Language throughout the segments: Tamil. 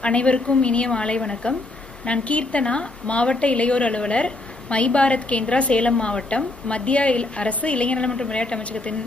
அனைவருக்கும் இனிய மாலை வணக்கம். நான் கீர்த்தனா மாவட்ட இளையோர் அலுவலர் மை பாரத் கேந்திரா சேலம் மாவட்டம். மத்திய இல்- அரசு இளைஞர் நலம் மற்றும் விளையாட்டு அமைச்சகத்தின்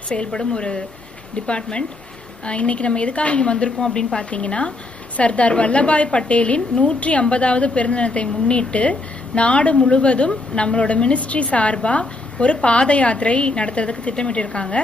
செயல்படும் ஒரு டிபார்ட்மெண்ட். இன்னைக்கு நம்ம எதுக்காக இங்கே வந்திருக்கோம் அப்படின்னு பார்த்தீங்கன்னா சர்தார் வல்லபாய் பட்டேலின் நூற்றி ஐம்பதாவது பிறந்த தினத்தை முன்னிட்டு நாடு முழுவதும் நம்மளோட மினிஸ்ட்ரி சார்பாக ஒரு பாத யாத்திரை நடத்துறதுக்கு திட்டமிட்டிருக்காங்க.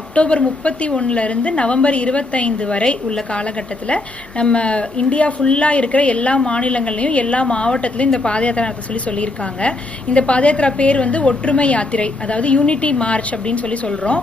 அக்டோபர் முப்பத்தி இருந்து நவம்பர் இருபத்தைந்து வரை உள்ள காலகட்டத்தில் நம்ம இந்தியா ஃபுல்லாக இருக்கிற எல்லா மாநிலங்கள்லையும் எல்லா மாவட்டத்திலையும் இந்த பாத யாத்திரை நடத்த சொல்லி சொல்லியிருக்காங்க. இந்த பாத யாத்திரா பேர் வந்து ஒற்றுமை யாத்திரை அதாவது யூனிட்டி மார்ச் அப்படின்னு சொல்லி சொல்கிறோம்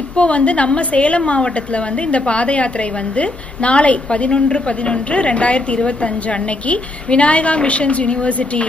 இப்போ வந்து நம்ம சேலம் மாவட்டத்தில் வந்து இந்த பாத யாத்திரை வந்து நாளை பதினொன்று பதினொன்று ரெண்டாயிரத்தி இருபத்தஞ்சு அன்னைக்கு விநாயகா மிஷன்ஸ் யூனிவர்சிட்டி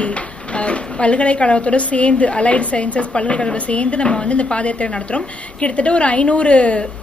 பல்கலைக்கழகத்தோட சேர்ந்து அலைட் சயின்சஸ் பல்கலைக்கழகத்தோட சேர்ந்து நம்ம வந்து இந்த பாத யாத்திரை நடத்துகிறோம் கிட்டத்தட்ட ஒரு ஐநூறு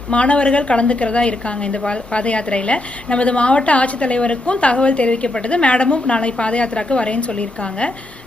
மாணவர்கள் கலந்துக்கிறதா இருக்காங்க இந்த பா- பாத யாத்திரையில் நமது மாவட்ட ஆட்சித்தலைவருக்கும் தகவல் தெரிவிக்கப்பட்டது. மேடமும் நாளை பாத யாத்திராக்கு வரேன்னு சொல்லியிருக்காங்க.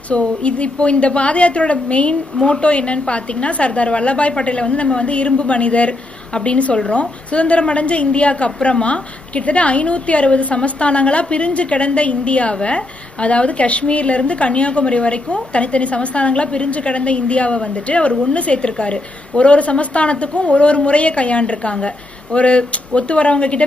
ஸோ இது இப்போ இந்த பாத யாத்திரையோட மெயின் மோட்டோ என்னன்னு பார்த்தீங்கன்னா சர்தார் வல்லபாய் பட்டேலை வந்து நம்ம வந்து இரும்பு மனிதர் அப்படின்னு சொல்கிறோம் சுதந்திரம் அடைஞ்ச இந்தியாவுக்கு அப்புறமா கிட்டத்தட்ட ஐநூற்றி அறுபது சமஸ்தானங்களாக பிரிஞ்சு கிடந்த இந்தியாவை அதாவது காஷ்மீர்ல இருந்து கன்னியாகுமரி வரைக்கும் தனித்தனி சமஸ்தானங்களா பிரிஞ்சு கிடந்த இந்தியாவை வந்துட்டு அவர் ஒன்று சேர்த்துருக்காரு. ஒரு ஒரு சமஸ்தானத்துக்கும் ஒரு ஒரு முறையை கையாண்டிருக்காங்க. ஒரு ஒத்து வரவங்க கிட்ட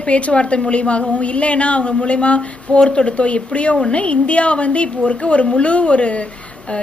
பேச்சுவார்த்தை மூலியமாகவும் இல்லைன்னா அவங்க மூலியமா போர் தொடுத்தோ எப்படியோ ஒன்று இந்தியா வந்து இப்போ இருக்க ஒரு முழு ஒரு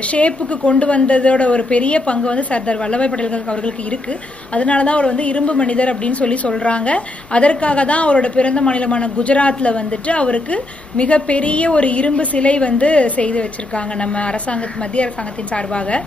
ஷேப்புக்கு கொண்டு வந்ததோட ஒரு பெரிய பங்கு வந்து சர்தார் வல்லபாய் பட்டேல் அவர்களுக்கு இருக்கு. அதனால தான் அவர் வந்து இரும்பு மனிதர் அப்படின்னு சொல்லி சொல்றாங்க. அதற்காக தான் அவரோட பிறந்த மாநிலமான குஜராத்ல வந்துட்டு அவருக்கு மிகப்பெரிய ஒரு இரும்பு சிலை வந்து செய்து வச்சிருக்காங்க நம்ம அரசாங்க மத்திய அரசாங்கத்தின் சார்பாக.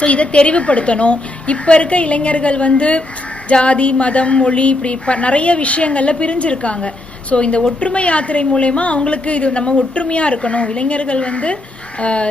ஸோ இதை தெரிவுபடுத்தணும். இப்போ இருக்க இளைஞர்கள் வந்து ஜாதி மதம் மொழி இப்படி ப நிறைய விஷயங்கள்ல பிரிஞ்சிருக்காங்க. ஸோ இந்த ஒற்றுமை யாத்திரை மூலயமா அவங்களுக்கு இது நம்ம ஒற்றுமையா இருக்கணும். இளைஞர்கள் வந்து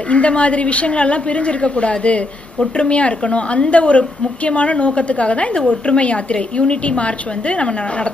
இந்த மாதிரி விஷயங்களெல்லாம் பிரிஞ்சிருக்கக்கூடாது. ஒற்றுமையாக இருக்கணும். அந்த ஒரு முக்கியமான நோக்கத்துக்காக தான் இந்த ஒற்றுமை யாத்திரை. யூனிட்டி மார்ச் வந்து நம்ம ந-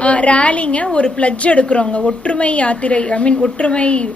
ரேலிங்க ஒரு பிளட்ஜ் எடுக்கிறோங்க. ஒற்றுமை யாத்திரை ஐ மீன் ஒற்றுமை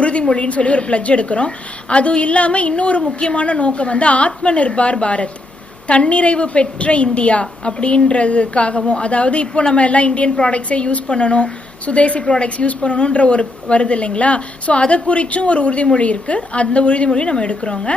உறுதிமொழின்னு சொல்லி ஒரு பிளட்ஜ் எடுக்கிறோம். அதுவும் இல்லாமல் இன்னொரு முக்கியமான நோக்கம் வந்து ஆத்ம நிர்பார் பாரத். தன்னிறைவு பெற்ற இந்தியா அப்படின்றதுக்காகவும் அதாவது இப்போ நம்ம எல்லாம் இந்தியன் ப்ராடக்ட்ஸே யூஸ் பண்ணணும் சுதேசி ப்ராடக்ட்ஸ் யூஸ் பண்ணணுன்ற ஒரு வருது இல்லைங்களா? ஸோ அதை குறிச்சும் ஒரு உறுதிமொழி இருக்குது அந்த உறுதிமொழி நம்ம எடுக்கிறோங்க.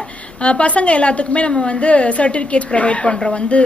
பசங்க எல்லாத்துக்குமே நம்ம வந்து சர்டிஃபிகேட் ப்ரொவைட் பண்ணுறோம் வந்து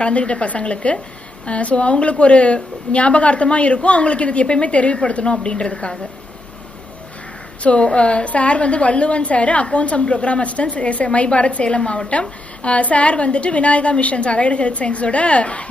கலந்துக்கிட்ட பசங்களுக்கு. ஸோ அவங்களுக்கு ஒரு ஞாபகார்த்தமாக இருக்கும். அவங்களுக்கு இது எப்பயுமே தெரிவுபடுத்தணும் அப்படின்றதுக்காக. ஸோ சார் வந்து Valluvan sir accounts and programme assistance my Bharat Salem மாவட்டம். சார் வந்துட்டு விநாயகா மிஷன்ஸ் அலைடு ஹெல்த் சயின்ஸோட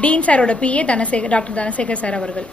டீன் சாரோட PA Dhanasekar doctor Dhanasekar sir அவர்கள்.